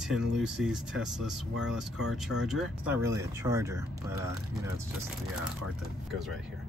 Tinlucy's Tesla's wireless car charger. It's not really a charger, but uh, you know, it's just the uh, part that goes right here.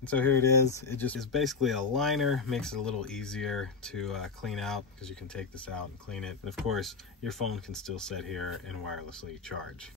And so here it is. It just is basically a liner, makes it a little easier to uh, clean out because you can take this out and clean it. And of course, your phone can still sit here and wirelessly charge.